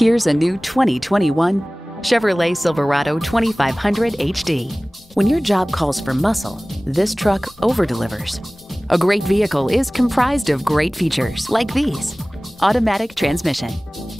Here's a new 2021 Chevrolet Silverado 2500 HD. When your job calls for muscle, this truck overdelivers. A great vehicle is comprised of great features like these. Automatic transmission,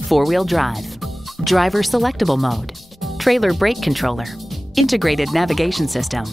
four-wheel drive, driver selectable mode, trailer brake controller, integrated navigation system,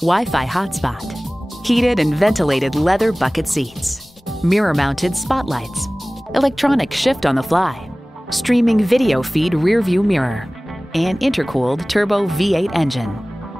Wi-Fi hotspot, heated and ventilated leather bucket seats, mirror-mounted spotlights, electronic shift on the fly, streaming video feed rear view mirror, and intercooled turbo V8 engine.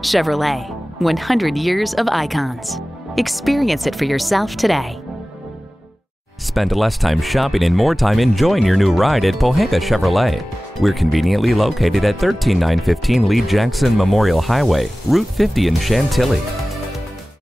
Chevrolet, 100 years of icons. Experience it for yourself today. Spend less time shopping and more time enjoying your new ride at Pohanka Chevrolet. We're conveniently located at 13915 Lee Jackson Memorial Highway, Route 50 in Chantilly.